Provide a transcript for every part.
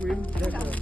Дякую. Дякую.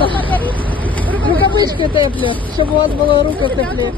Ну, Рукавички теплі, щоб у вас були рука теплі.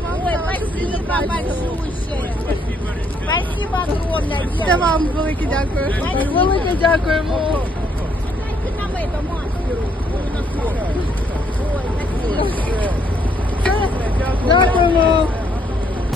Спасибо большое. Спасибо огромное. Це вам велике дякую. Велике дякуємо. Дайте нам это, Маша.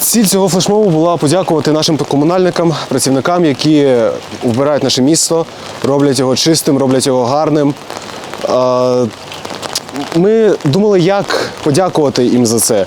Ціль цього флешмобу була подякувати нашим комунальникам, працівникам, які вбирають наше місто, роблять його чистим, роблять його гарним. Ми думали, як подякувати їм за це.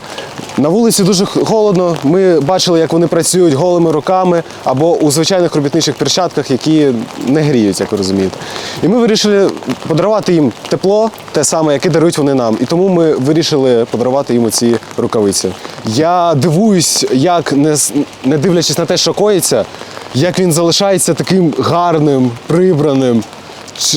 На вулиці дуже холодно. Ми бачили, як вони працюють голими руками або у звичайних робітничих перчатках, які не гріють, як ви розумієте. І ми вирішили подарувати їм тепло, те саме, яке дарують вони нам. І тому ми вирішили подарувати їм ці рукавиці. Я дивуюсь, як не, дивлячись на те, що коїться, як він залишається таким гарним, прибраним,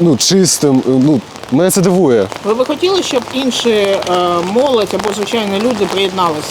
ну, чистим. Ну, мене це дивує. Ви би хотіли, щоб інші е, молодь або звичайні люди приєднались?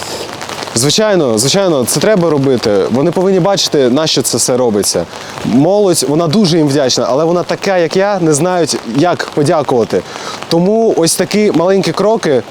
Звичайно, звичайно, це треба робити. Вони повинні бачити, на що це все робиться. Молодь, вона дуже їм вдячна, але вона така, як я, не знають, як подякувати. Тому ось такі маленькі кроки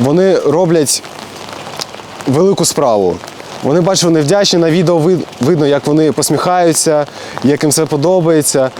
вони роблять велику справу. Вони бачать, вони вдячні на відео видно, як вони посміхаються, як їм все подобається.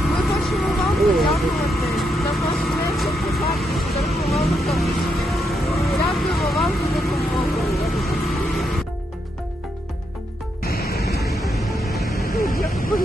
Ми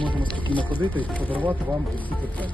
можемо спокійно ходити і подарувати вам ці цукерки.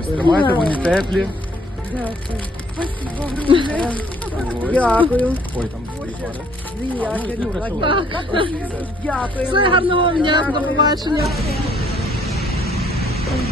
Ось тримайте, вони теплі. Дякую. Ой, там дві пари. Все гарного дня, до побачення.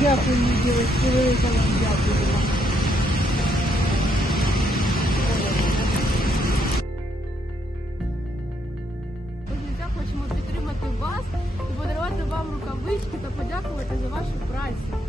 Дякую, дівчатки, велике вам дякую. Життя хочемо підтримати вас і подарувати вам рукавички та подякувати за вашу працю.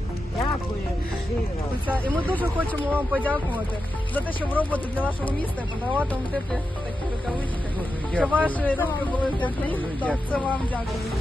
Оця- І ми дуже хочемо вам подякувати за те, що ви робите для нашого міста і подарувати вам теплі такі рукавички. Щоб ваші руки були теплі. Так, це вам дякую.